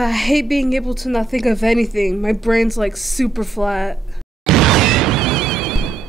I hate being able to not think of anything. My brain's like super flat.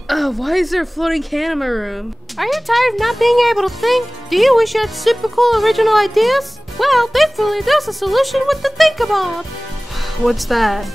Uh, why is there a floating can in my room? Are you tired of not being able to think? Do you wish you had super cool original ideas? Well, thankfully, there's a solution with the Thinkabob. What's that?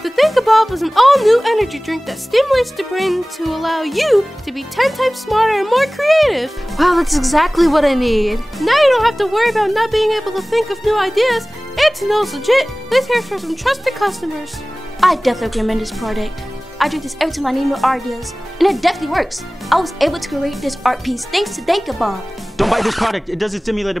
The Thinkabob is an all-new energy drink that stimulates the brain to allow you to be 10 times smarter and more creative. Wow, that's exactly what I need. Now you don't have to worry about not being able to think of new ideas and to legit. Let's hear from some trusted customers. I definitely recommend this product. I drink this every time I need new ideas, and it definitely works. I was able to create this art piece thanks to Thinkabob. Don't buy this product. It doesn't stimulate the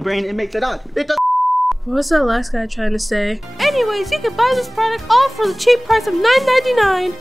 brain. It makes it up. It does. What was that last guy trying to say? Anyways, you can buy this product all for the cheap price of $9.99.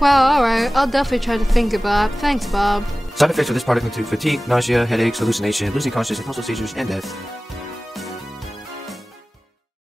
Well, alright, I'll definitely try to think about. Thanks, Bob. Side effects of this product include fatigue, nausea, headaches, hallucination, losing consciousness, impulsive seizures, and death.